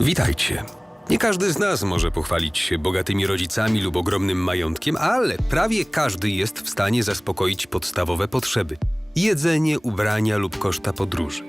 Witajcie. Nie każdy z nas może pochwalić się bogatymi rodzicami lub ogromnym majątkiem, ale prawie każdy jest w stanie zaspokoić podstawowe potrzeby: jedzenie, ubrania lub koszta podróży.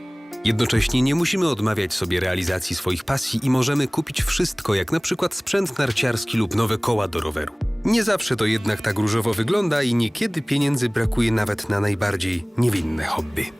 Jednocześnie nie musimy odmawiać sobie realizacji swoich pasji i możemy kupić wszystko, jak na przykład sprzęt narciarski lub nowe koła do roweru. Nie zawsze to jednak tak różowo wygląda i niekiedy pieniędzy brakuje nawet na najbardziej niewinne hobby.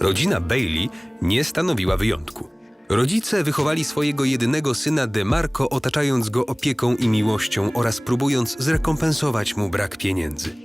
Rodzina Bailey nie stanowiła wyjątku. Rodzice wychowali swojego jedynego syna DeMarco, otaczając go opieką i miłością oraz próbując zrekompensować mu brak pieniędzy.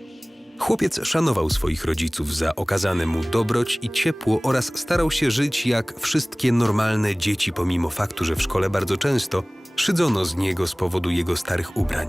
Chłopiec szanował swoich rodziców za okazane mu dobroć i ciepło oraz starał się żyć jak wszystkie normalne dzieci, pomimo faktu, że w szkole bardzo często szydzono z niego z powodu jego starych ubrań.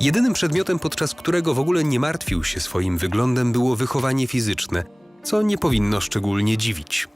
Jedynym przedmiotem, podczas którego w ogóle nie martwił się swoim wyglądem, było wychowanie fizyczne, co nie powinno szczególnie dziwić.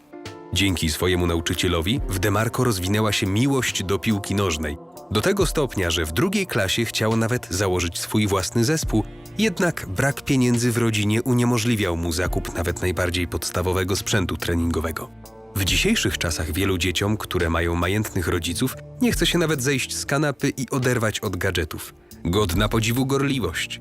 Dzięki swojemu nauczycielowi w Demarco rozwinęła się miłość do piłki nożnej. Do tego stopnia, że w drugiej klasie chciał nawet założyć swój własny zespół, jednak brak pieniędzy w rodzinie uniemożliwiał mu zakup nawet najbardziej podstawowego sprzętu treningowego. W dzisiejszych czasach wielu dzieciom, które mają majętnych rodziców, nie chce się nawet zejść z kanapy i oderwać od gadżetów. Godna podziwu gorliwość.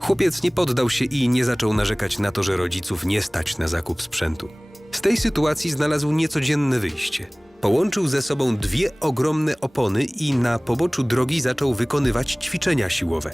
Chłopiec nie poddał się i nie zaczął narzekać na to, że rodziców nie stać na zakup sprzętu. Z tej sytuacji znalazł niecodzienne wyjście. Połączył ze sobą dwie ogromne opony i na poboczu drogi zaczął wykonywać ćwiczenia siłowe.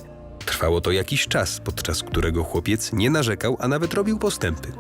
Trwało to jakiś czas, podczas którego chłopiec nie narzekał, a nawet robił postępy.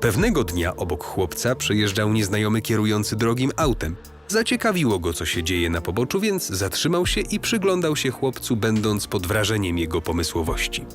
Pewnego dnia obok chłopca przejeżdżał nieznajomy kierujący drogim autem. Zaciekawiło go, co się dzieje na poboczu, więc zatrzymał się i przyglądał się chłopcu, będąc pod wrażeniem jego pomysłowości.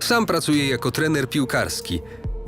Sam pracuje jako trener piłkarski.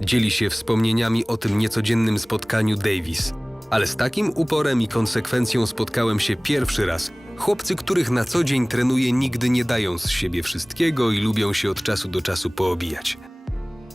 Dzieli się wspomnieniami o tym niecodziennym spotkaniu Davis. Ale z takim uporem i konsekwencją spotkałem się pierwszy raz. Chłopcy, których na co dzień trenuję, nigdy nie dają z siebie wszystkiego i lubią się od czasu do czasu poobijać.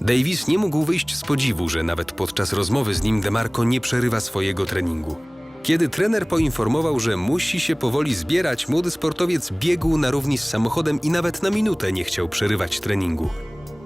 Davis nie mógł wyjść z podziwu, że nawet podczas rozmowy z nim DeMarco nie przerywa swojego treningu. Kiedy trener poinformował, że musi się powoli zbierać, młody sportowiec biegł na równi z samochodem i nawet na minutę nie chciał przerywać treningu.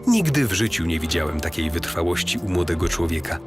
Nigdy w życiu nie widziałem takiej wytrwałości u młodego człowieka.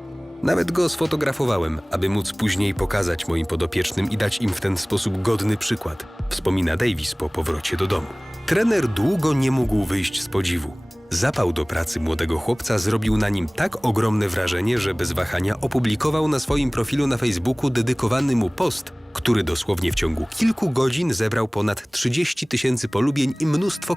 Nawet go sfotografowałem, aby móc później pokazać moim podopiecznym i dać im w ten sposób godny przykład, wspomina Davis po powrocie do domu. Trener długo nie mógł wyjść z podziwu. Zapał do pracy młodego chłopca zrobił na nim tak ogromne wrażenie, że bez wahania opublikował na swoim profilu na Facebooku dedykowany mu post, który dosłownie w ciągu kilku godzin zebrał ponad 30 tysięcy polubień i mnóstwo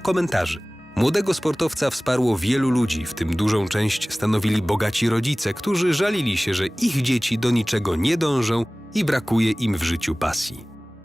komentarzy. Młodego sportowca wsparło wielu ludzi, w tym dużą część stanowili bogaci rodzice, którzy żalili się, że ich dzieci do niczego nie dążą i brakuje im w życiu pasji.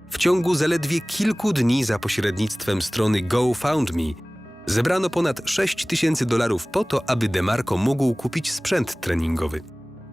W ciągu zaledwie kilku dni za pośrednictwem strony GoFundMe zebrano ponad 6 tysięcy dolarów po to, aby DeMarco mógł kupić sprzęt treningowy.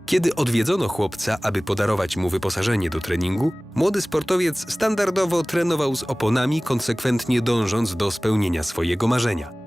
Kiedy odwiedzono chłopca, aby podarować mu wyposażenie do treningu, młody sportowiec standardowo trenował z oponami, konsekwentnie dążąc do spełnienia swojego marzenia.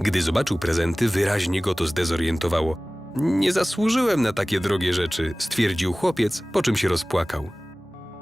Gdy zobaczył prezenty, wyraźnie go to zdezorientowało. Nie zasłużyłem na takie drogie rzeczy, stwierdził chłopiec, po czym się rozpłakał.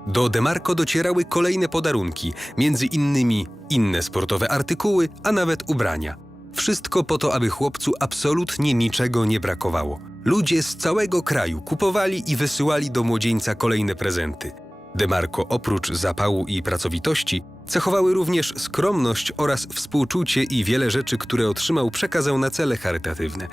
Do Demarco docierały kolejne podarunki, między innymi inne sportowe artykuły, a nawet ubrania. Wszystko po to, aby chłopcu absolutnie niczego nie brakowało. Ludzie z całego kraju kupowali i wysyłali do młodzieńca kolejne prezenty. Demarco oprócz zapału i pracowitości cechowały również skromność oraz współczucie i wiele rzeczy, które otrzymał, przekazał na cele charytatywne.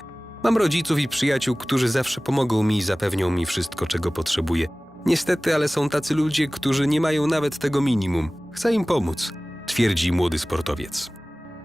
Mam rodziców i przyjaciół, którzy zawsze pomogą mi i zapewnią mi wszystko, czego potrzebuję. Niestety, ale są tacy ludzie, którzy nie mają nawet tego minimum. Chcę im pomóc, twierdzi młody sportowiec.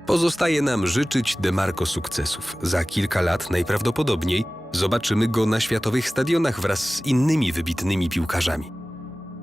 Pozostaje nam życzyć Demarco sukcesów. Za kilka lat najprawdopodobniej zobaczymy go na światowych stadionach wraz z innymi wybitnymi piłkarzami.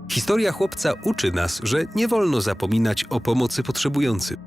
Historia chłopca uczy nas, że nie wolno zapominać o pomocy potrzebującym.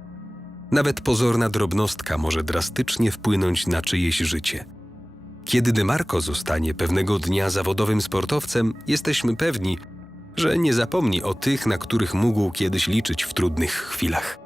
Nawet pozorna drobnostka może drastycznie wpłynąć na czyjeś życie. Kiedy DeMarco zostanie pewnego dnia zawodowym sportowcem, jesteśmy pewni, że nie zapomni o tych, na których mógł kiedyś liczyć w trudnych chwilach.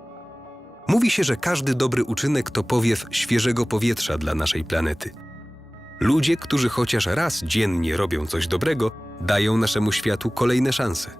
Mówi się, że każdy dobry uczynek to powiew świeżego powietrza dla naszej planety. Ludzie, którzy chociaż raz dziennie robią coś dobrego, dają naszemu światu kolejne szanse.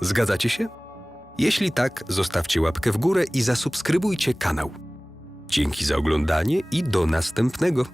Zgadzacie się? Jeśli tak, zostawcie łapkę w górę i zasubskrybujcie kanał. Dzięki za oglądanie i do następnego.